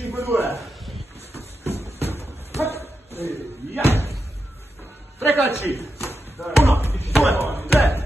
5 due. Ia. Tre calci. Da. Uno,